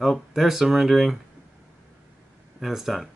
Oh, there's some rendering. And it's done.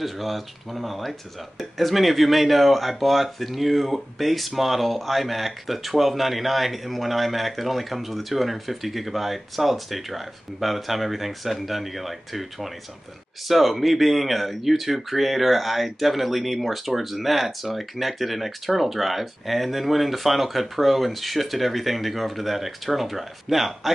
Just realized one of my lights is up. As many of you may know, I bought the new base model iMac, the 1299 M1 iMac that only comes with a 250 gigabyte solid state drive. And by the time everything's said and done, you get like 220 something. So me being a YouTube creator, I definitely need more storage than that, so I connected an external drive and then went into Final Cut Pro and shifted everything to go over to that external drive. Now, I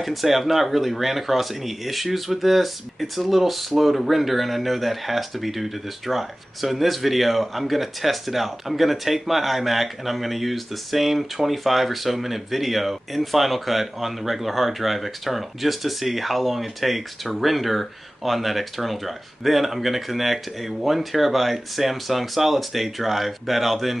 can say I've not really ran across any issues with this. It's a little slow to render and I know that has to be due to this drive. So in this video, I'm gonna test it out. I'm gonna take my iMac and I'm gonna use the same 25 or so minute video in Final Cut on the regular hard drive external, just to see how long it takes to render on that external drive. Then I'm gonna connect a one terabyte Samsung solid state drive that I'll then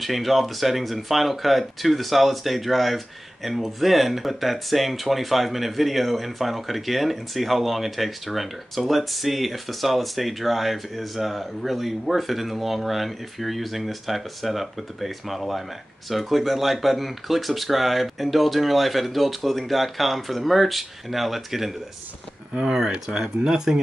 change all the settings in Final Cut to the solid state drive and we'll then put that same 25 minute video in Final Cut again and see how long it takes to render. So let's see if the solid state drive is uh, really worth it in the long run if you're using this type of setup with the base model iMac. So click that like button, click subscribe, indulge in your life at indulgeclothing.com for the merch, and now let's get into this. Alright, so I have nothing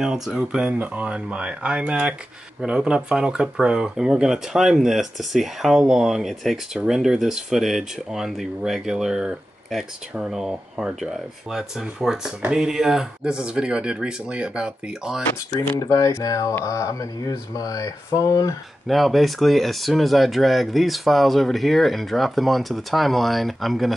else open on my iMac. We're going to open up Final Cut Pro, and we're going to time this to see how long it takes to render this footage on the regular external hard drive. Let's import some media. This is a video I did recently about the on streaming device. Now uh, I'm going to use my phone. Now basically as soon as I drag these files over to here and drop them onto the timeline, I'm going to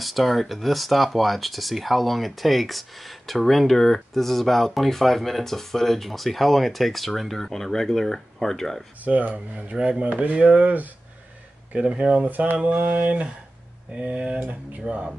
start this stopwatch to see how long it takes to render. This is about 25 minutes of footage. We'll see how long it takes to render Onn a regular hard drive. So I'm going to drag my videos, get them here on the timeline, and drop.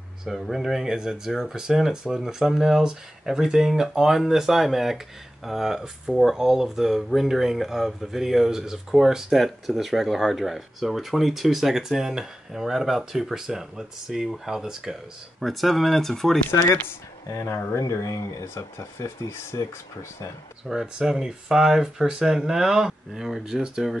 So rendering is at 0%, it's loading the thumbnails. Everything on this iMac uh, for all of the rendering of the videos is of course set to this regular hard drive. So we're 22 seconds in and we're at about 2%. Let's see how this goes. We're at 7 minutes and 40 seconds and our rendering is up to 56%. So we're at 75% now, and we're just over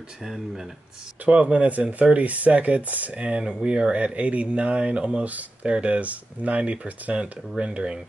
10 minutes. 12 minutes and 30 seconds, and we are at 89, almost, there it is, 90% rendering.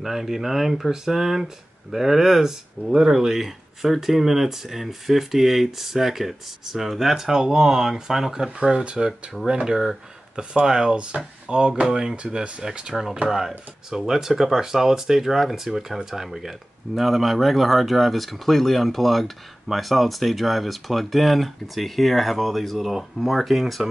99%, there it is, literally 13 minutes and 58 seconds. So that's how long Final Cut Pro took to render the files all going to this external drive. So let's hook up our solid state drive and see what kind of time we get. Now that my regular hard drive is completely unplugged, my solid state drive is plugged in. You can see here I have all these little markings, so I'm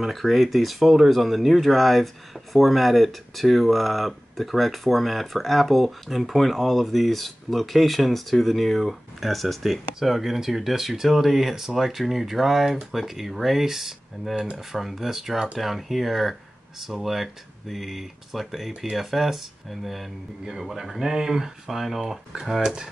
going to create these folders on the new drive, format it to uh, the correct format for Apple, and point all of these locations to the new SSD. So get into your disk utility, select your new drive, click erase, and then from this drop down here, select the select the APFS, and then you give it whatever name. Final cut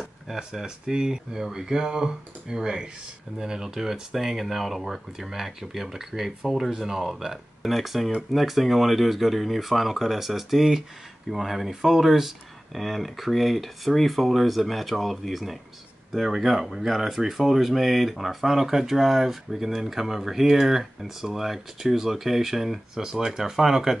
SSD. There we go. Erase. And then it'll do its thing and now it'll work with your Mac. You'll be able to create folders and all of that. The next thing you next thing you'll want to do is go to your new Final Cut SSD if you won't have any folders and create three folders that match all of these names. There we go. We've got our three folders made on our Final Cut drive. We can then come over here and select choose location. So select our Final Cut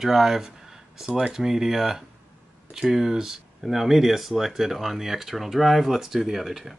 drive, select media, choose, and now media is selected on the external drive. Let's do the other two.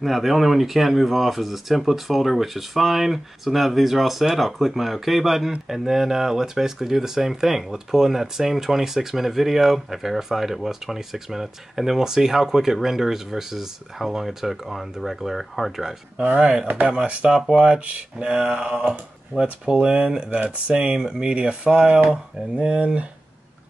Now the only one you can't move off is this templates folder, which is fine. So now that these are all set, I'll click my OK button, and then uh, let's basically do the same thing. Let's pull in that same 26 minute video. I verified it was 26 minutes, and then we'll see how quick it renders versus how long it took on the regular hard drive. Alright, I've got my stopwatch. Now let's pull in that same media file, and then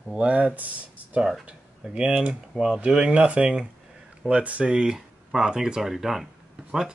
let's start. Again, while doing nothing, let's see Wow, I think it's already done. What?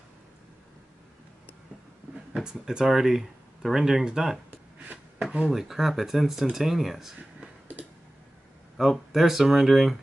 It's it's already the rendering's done. Holy crap, it's instantaneous. Oh, there's some rendering.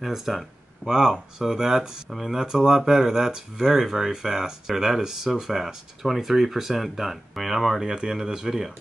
And it's done. Wow, so that's, I mean, that's a lot better. That's very, very fast. That is so fast. 23% done. I mean, I'm already at the end of this video.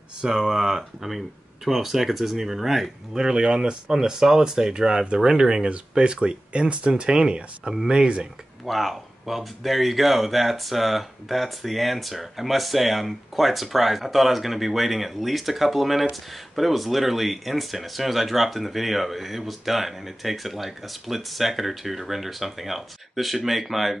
So, uh, I mean, 12 seconds isn't even right. Literally on this on the solid state drive, the rendering is basically instantaneous. Amazing. Wow. Well, there you go. That's uh, that's the answer. I must say I'm quite surprised. I thought I was going to be waiting at least a couple of minutes, but it was literally instant. As soon as I dropped in the video, it was done, and it takes it like a split second or two to render something else. This should make my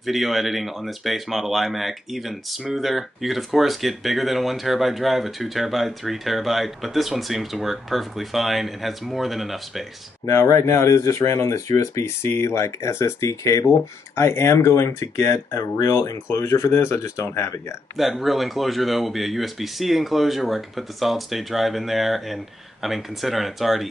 video editing on this base model iMac even smoother. You could of course get bigger than a one terabyte drive, a two terabyte, three terabyte, but this one seems to work perfectly fine and has more than enough space. Now right now it is just ran on this USB-C like SSD cable. I am going to get a real enclosure for this. I just don't have it yet. That real enclosure though will be a USB-C enclosure where I can put the solid state drive in there and I mean, considering it's already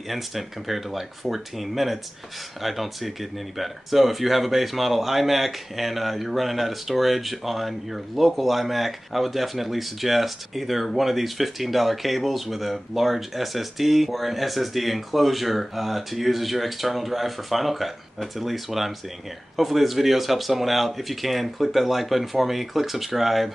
instant compared to like 14 minutes, I don't see it getting any better. So if you have a base model iMac and uh, you're running out of storage on your local iMac, I would definitely suggest either one of these $15 cables with a large SSD or an SSD enclosure uh, to use as your external drive for Final Cut. That's at least what I'm seeing here. Hopefully this video has helped someone out. If you can, click that like button for me, click subscribe,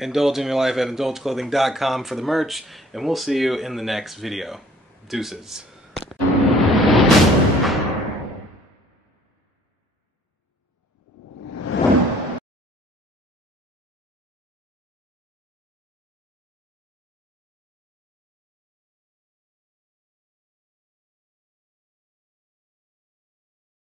indulge in your life at indulgeclothing.com for the merch, and we'll see you in the next video. Deuces.